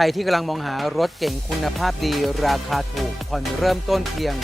รที่กำลังมองหารถเก่งคุณภาพดีราคาถูกผ่อนเริ่มต้นเพียง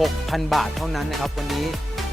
6,000 บาทเท่านั้นนะครับ วันนี้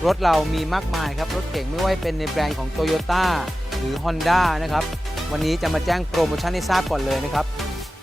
รถเรามีมากมายครับ รถเก่งไม่ว่าเป็นในแบรนด์ของ t o y ยต้หรือ Honda นะครับ วันนี้จะมาแจ้งโปรโมชั่นให้ทราบก่อนเลยนะครับ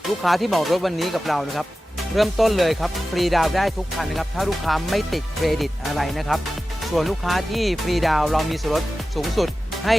ลูกค้าที่เหมารถวันนี้กับเรานะครับ เริ่มต้นเลยครับ ฟรีดาวได้ทุกคันนะครับ ถ้าลูกค้าไม่ติดเครดิตอะไรนะครับ ส่วนลูกค้าที่ฟรีดาวเรามีส่วนลดสูงสุดให้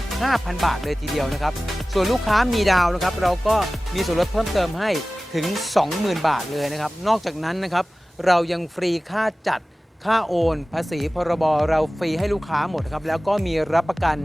15,000 บาทเลยทีเดียวนะครับ ส่วนลูกค้ามีดาวนะครับเราก็มีส่วนลดเพิ่มเติมให้ถึง 20,000 บาทเลยนะครับ นอกจากนั้นนะครับเรายังฟรีค่าจัดค่าโอน ภาษีพรบเราฟรีให้ลูกค้าหมดครับแล้วก็มีรับประกัน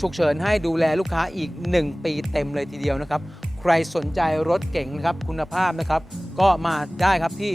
ฉุกเฉินให้ดูแลลูกค้าอีก 1 ปีเต็มเลยทีเดียวนะครับ ใครสนใจรถเก๋งนะครับคุณภาพนะครับ ก็มาได้ครับที่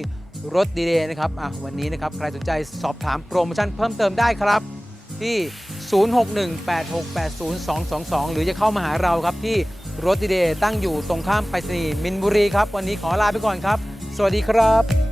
รถดีเดย์นะครับวันนี้นะครับใครสนใจสอบถามโปรโมชั่นเพิ่มเติมได้ครับ ที่ 0618680222 หรือจะเข้ามาหาเราครับที่รถดีเดย์ตั้งอยู่ตรงข้ามไปรษณีย์มินบุรีครับ วันนี้ขอลาไปก่อนครับ สวัสดีครับ